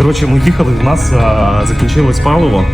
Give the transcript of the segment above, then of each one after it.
Коротше, ми їхали, у нас а, закінчилось паливо.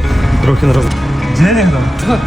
Трохи не роз... Денег нам?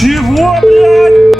Чого, блядь?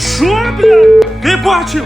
Що, блядь? Ти бачив?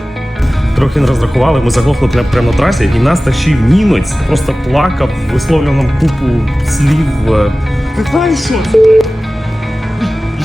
Трохи не розрахували, ми заглохли прямо, прямо на трасі, і нас тащив німець, просто плакав, висловлював нам купу слів. е. Ти знаєш що це?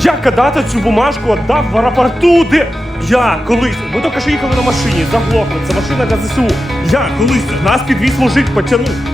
Я когда-то цю бумажку віддав в аеропорту, де я колись. Ми тільки що їхали на машині, заглохли. Це машина для ЗСУ. Я колись нас підвіз мужик, потягнув.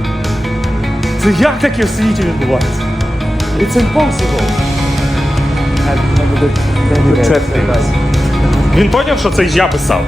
Це як таке в світі відбувається? It's impossible. Він поняв, що це я писав.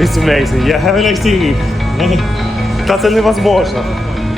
It's amazing. Yeah, have a nice. Та це невозможно.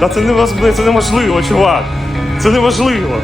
Та це невозможно, це неможливо, чувак. Це неможливо.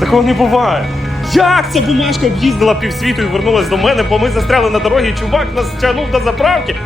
Такого не буває. Як ця бумажка об'їздила півсвіту і вернулась до мене, бо ми застряли на дорогі, і чувак нас тягнув до заправки.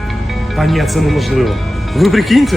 Та ні, це неможливо. Ви прикиньте?